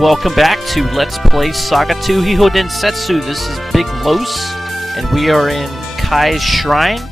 Welcome back to Let's Play Saga 2 Hihou Densetsu. This is Big Los, and we are in Kai's Shrine.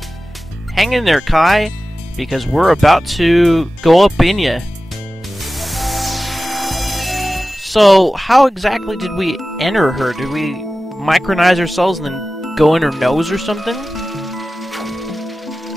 Hang in there, Kai, because we're about to go up in ya. So, how exactly did we enter her? Did we micronize ourselves and then go in her nose or something?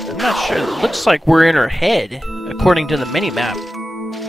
I'm not sure. It looks like we're in her head, according to the mini-map.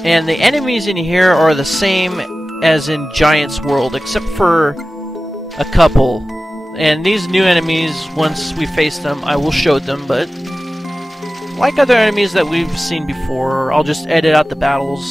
And the enemies in here are the same as in Giant's World, except for a couple. And these new enemies, once we face them, I will show them, but like other enemies that we've seen before, I'll just edit out the battles.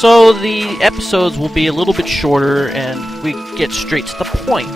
So the episodes will be a little bit shorter and we get straight to the point.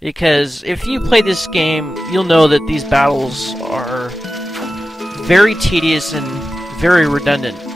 Because if you play this game, you'll know that these battles are very tedious and very redundant.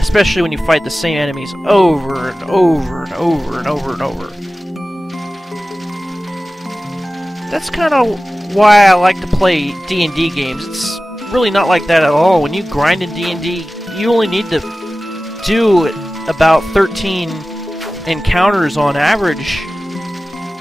Especially when you fight the same enemies over and over and over and over and over. That's kind of why I like to play D&D games. It's really not like that at all. When you grind in D&D, you only need to do about 13 encounters on average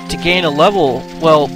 to gain a level. Well,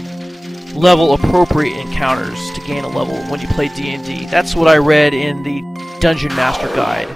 level appropriate encounters to gain a level when you play D&D. That's what I read in the Dungeon Master Guide.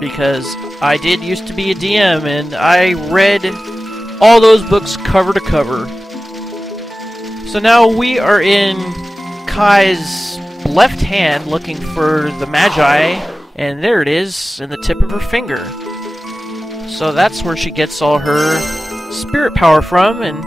Because I did used to be a DM and I read all those books cover to cover. So now we are in Kai's left hand looking for the Magi, and there it is in the tip of her finger. So that's where she gets all her spirit power from, and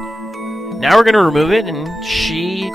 now we're going to remove it, and she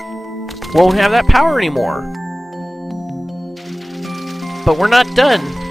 won't have that power anymore. But we're not done.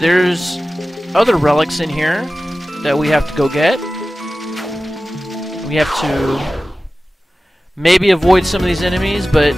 There's other relics in here that we have to go get. We have to maybe avoid some of these enemies, but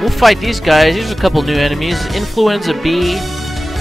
we'll fight these guys. Here's a couple new enemies. Influenza B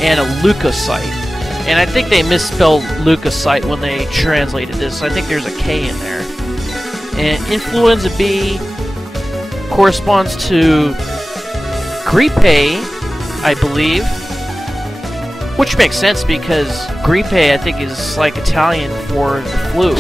and a leukocyte. And I think they misspelled leukocyte when they translated this. I think there's a K in there. And influenza B corresponds to gripe, I believe. Which makes sense because gripe, I think, is like Italian for the flu.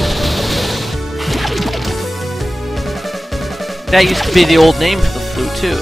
That used to be the old name for the flu, too.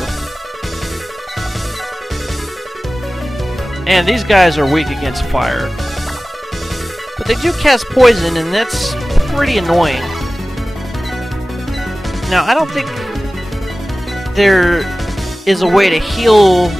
And these guys are weak against fire. But they do cast poison, and that's pretty annoying. Now, I don't think there is a way to heal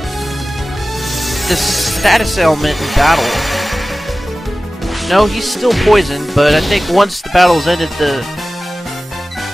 this status ailment in battle. No, he's still poisoned, but I think once the battle's ended, the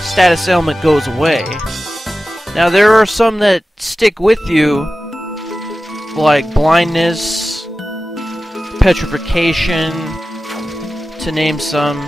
status ailment goes away. Now, there are some that stick with you, like blindness, petrification, to name some.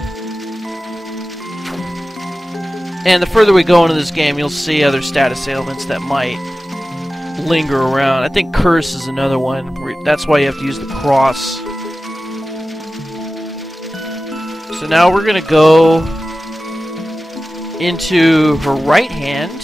And the further we go into this game, you'll see other status ailments that might linger around. I think Curse is another one. That's why you have to use the cross. So now we're going to go into her right hand.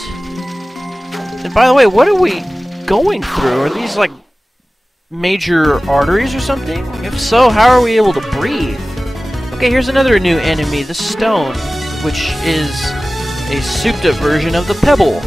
And by the way, what are we going through? Are these like major arteries or something? If so, how are we able to breathe? Okay, here's another new enemy, the stone, which is a souped-up version of the pebble.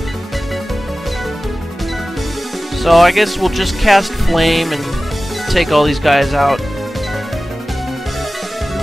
So I guess we'll just cast flame and take all these guys out.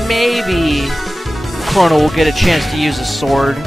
Maybe Chrono will get a chance to use a sword.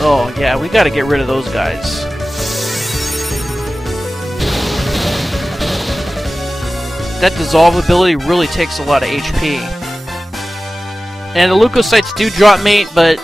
Oh, yeah, we gotta get rid of those guys. That dissolve ability really takes a lot of HP. And the leukocytes do drop mate, but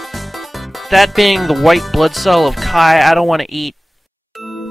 that being the white blood cell of Kai, I don't want to eat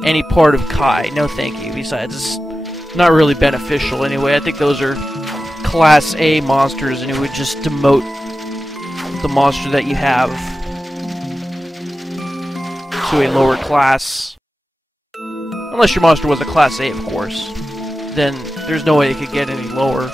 any part of Kai. No thank you. Besides, it's not really beneficial anyway. I think those are Class A monsters, and it would just demote the monster that you have to a lower class. Unless your monster was a Class A, of course. Then there's no way it could get any lower.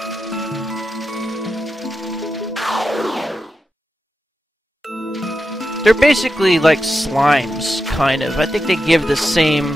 They're basically like slimes, kind of. I think they give the same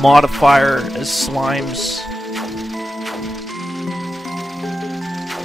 modifier as slimes.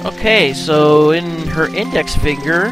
Okay, so in her index finger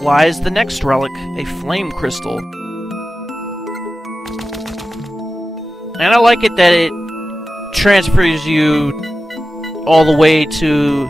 lies the next relic, a flame crystal. And I like it that it transfers you all the way to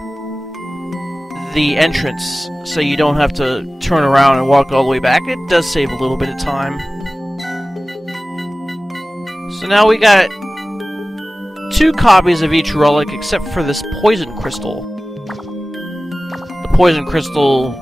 the entrance so you don't have to turn around and walk all the way back. It does save a little bit of time. So now we got two copies of each relic except for this poison crystal. The poison crystal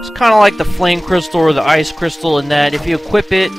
is kind of like the flame crystal or the ice crystal in that if you equip it,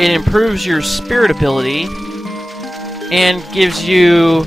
it improves your spirit ability and gives you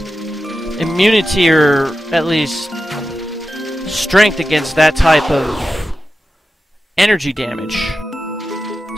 immunity or at least strength against that type of energy damage.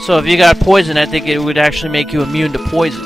So if you got poison, I think it would actually make you immune to poison.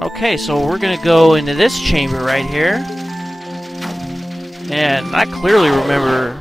Okay, so we're gonna go into this chamber right here. And I clearly remember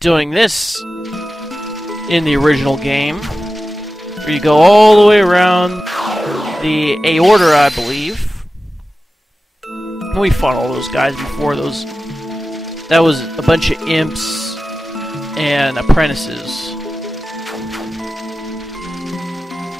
doing this in the original game. Where you go all the way around the Aorta, I believe. We fought all those guys before. Those that was a bunch of imps and apprentices.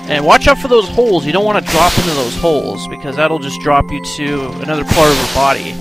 And watch out for those holes. You don't want to drop into those holes because that'll just drop you to another part of your body.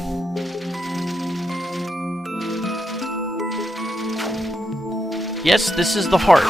Yes, this is the heart.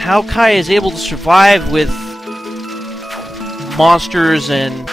How Kai is able to survive with monsters and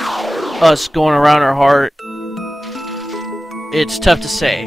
us going around our heart, it's tough to say.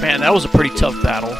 Man, that was a pretty tough battle.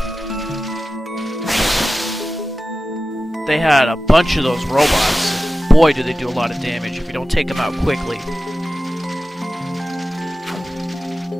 They had a bunch of those robots. Boy, do they do a lot of damage if you don't take them out quickly.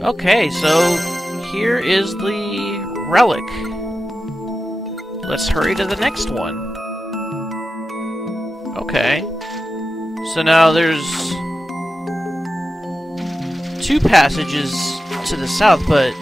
Okay, so here is the relic. Let's hurry to the next one. Okay. So now there's two passages to the south, but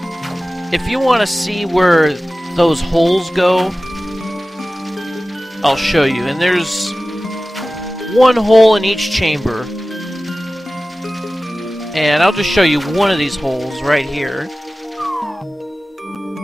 if you want to see where those holes go, I'll show you. And there's one hole in each chamber. And I'll just show you one of these holes right here.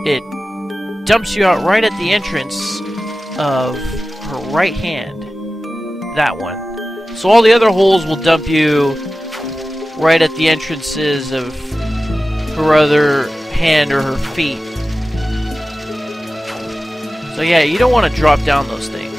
It dumps you out right at the entrance of her right hand. That one. So all the other holes will dump you right at the entrances of her other hand or her feet. So yeah, you don't want to drop down those things.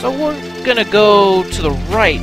So we're gonna go to the right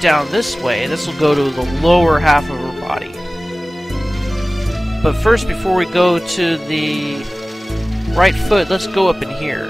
down this way. This will go to the lower half of her body. But first, before we go to the right foot, let's go up in here.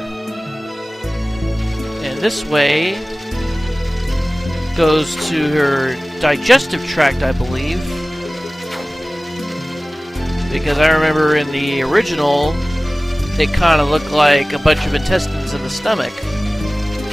And this way goes to her digestive tract, I believe. Because I remember in the original, it kind of looked like a bunch of intestines in the stomach.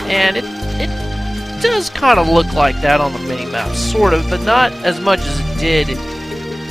And it, it does kind of look like that on the mini-map, sort of, but not as much as it did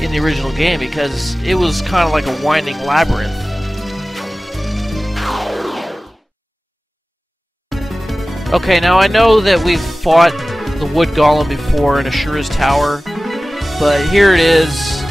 in the original game because it was kind of like a winding labyrinth. Okay, now I know that we've fought the wood golem before in Ashura's Tower, but here it is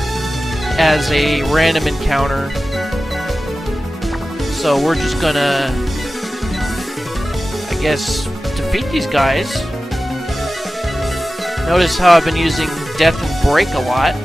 as a random encounter. So we're just gonna, I guess, defeat these guys. Notice how I've been using Death and Break a lot.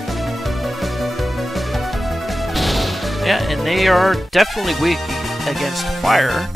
Yeah, and they are definitely weak against fire.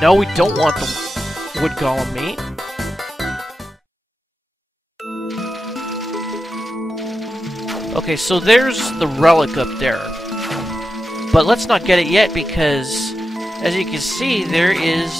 No, we don't want the wood golem meat. Okay, so there's the relic up there. But let's not get it yet because, as you can see, there is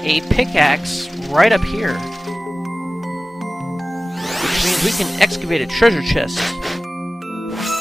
a pickaxe right up here. Which means we can excavate a treasure chest.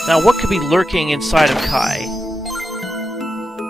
Now, what could be lurking inside of Kai?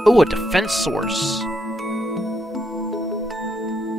Oh, a defense source.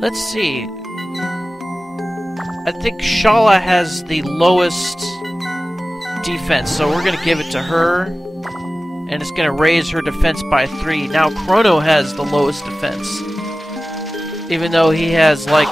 Let's see. I think Shala has the lowest defense, so we're gonna give it to her. and it's going to raise her defense by three. Now Chrono has the lowest defense, even though he has like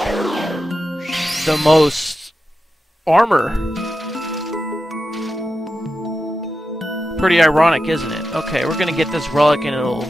the most armor. Pretty ironic, isn't it? Okay, we're going to get this relic and it'll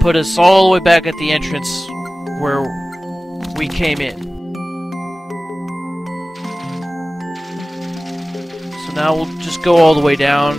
put us all the way back at the entrance where we came in. Now we'll just go all the way down.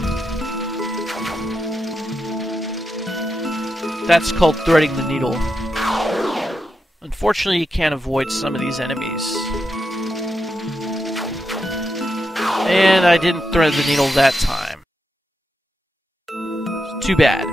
That's called threading the needle. Unfortunately, you can't avoid some of these enemies. And I didn't thread the needle that time. Too bad.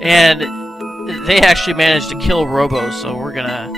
And they actually managed to kill Robo, so we're gonna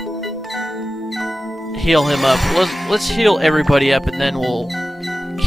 heal him up. Let's, let's heal everybody up and then we'll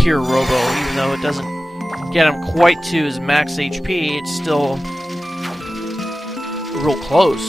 cure Robo, even though it doesn't get him quite to his max HP, it's still real close.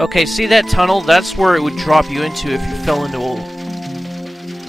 Okay, see that tunnel? That's where it would drop you into if you fell into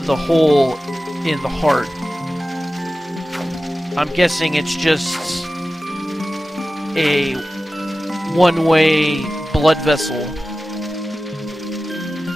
the hole in the heart. I'm guessing it's just a one-way blood vessel.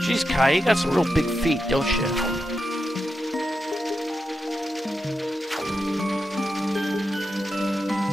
Jeez, Kai, you got some real big feet, don't you?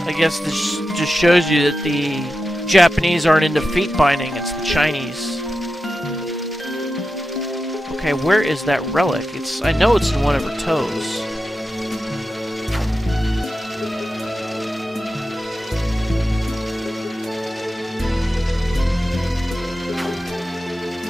I guess this just shows you that the Japanese aren't into feet binding, it's the Chinese. Okay, where is that relic? It's I know it's in one of her toes.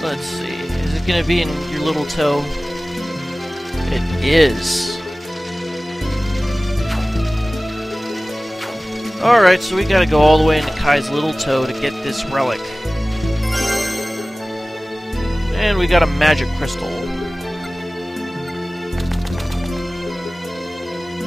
Let's see. It gonna be in your little toe? It is. Alright, so we gotta go all the way into Kai's little toe to get this relic. And we got a magic crystal.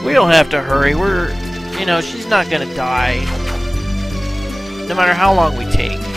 We don't have to hurry. We're, you know, she's not gonna die. No matter how long we take.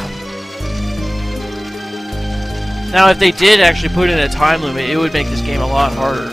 Now, if they did actually put in a time limit, it would make this game a lot harder.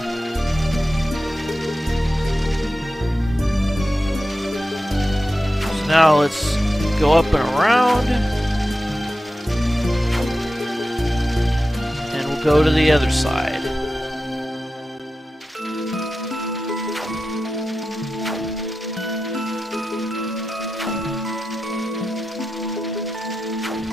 So now let's go up and around. And we'll go to the other side.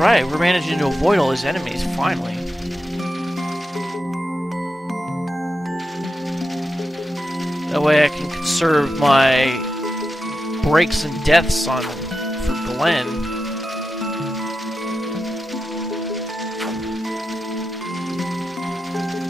Alright, we're managing to avoid all his enemies, finally. That way I can conserve my breaks and deaths on for Glenn.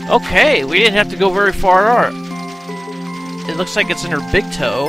Okay, we didn't have to go very far. It looks like it's in her big toe.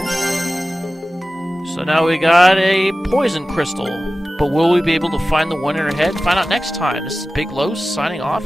So now we got a poison crystal. But will we be able to find the one in her head? Find out next time. This is Big Los signing off.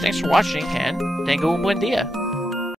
Thanks for watching, and Dango and Buendia.